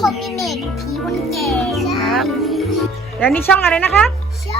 คอมมิเนตผีคนแก่ใช่แล้วนี่ช่องอะไรนะครับ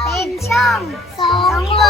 เป็นช่องสองโล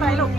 ไปลูก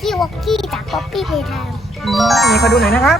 กี้วอกกี้จากป๊อปปี้เพย์ไทม์นี่ขอดูหน่อยนะครับ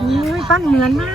อุ้ยฟันเหมือนมาก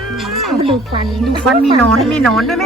ดูฟันดูฟันมีหนอนมีหนอนด้วยไหม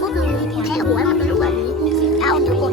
ก็คือแค่หัวมันเป็นรูปแบบนี้เอาทุกกด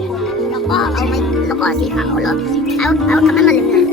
แล้วก็เอาไปแล้วก็สีขาวแล้วเอาเอาทำให้มันเหลือง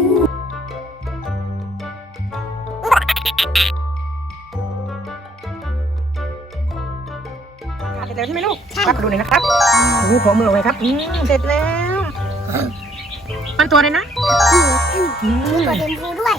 เสร็จแล้วใช่ไหมลูกครับขอดูหน่อยนะครับโอ้โหของมือเอาไว้ครับอืมเสร็จแล้วปั้นตัวเลยนะๆอืมมีตัวเดนพูด้วย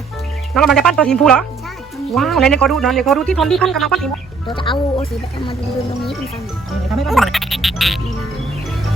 น้องกำลังจะปั้นตัวสีชมพูเหรอใช่ว้าวไหนไหนขอดูหน่อยเลยขอดูที่ทอนที่ขั้นกำลังปั้นสีชมพูเราจะเอาโอสีแบบมาดูตรงนี้เป็นฟันไหนทำให้ปั้นหน่อย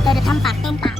เราจะทำปากเต้นปาก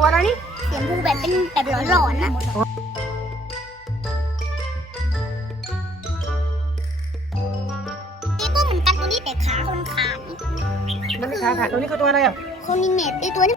ตัวอะไรนี่เสียงพูแบบเป็นแบบหลอนๆนะนี่ก็เหมือนกันตัวนี้แต่ขาคนขาดมันไม่ขาขาดตัวนี้คือตัวอะไรอะ คนมีเน็ตไอตัวนี้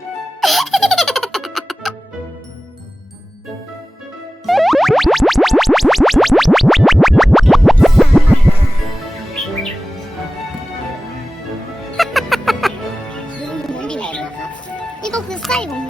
คือไส้ของ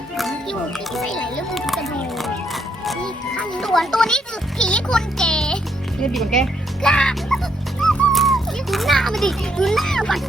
ที่ว่าที่ไส้ไหลแล้วมันกระดูกนี่ข้างส่วนตัวนี้คือผีคนแก่นี่ดีกว่าแกกล้านี่ดูหน้ามันดิดูหน้ามัน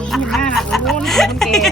นี่หน้าโอ้โหนี่คนเกย์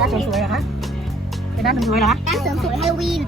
ด้านสวยๆเหรอคะเป็นด้านสวยๆเหรอคะร้านเสริมสวยฮาโลวีน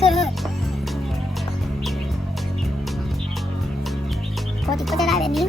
คือปกติก็จะได้แบบนี้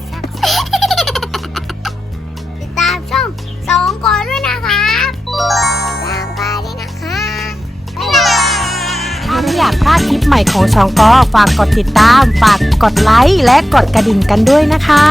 ไม่อยากพลาดคลิปใหม่ของสองกอฝากกดติดตาม ฝากกดไลค์และกดกระดิ่งกันด้วยนะคะ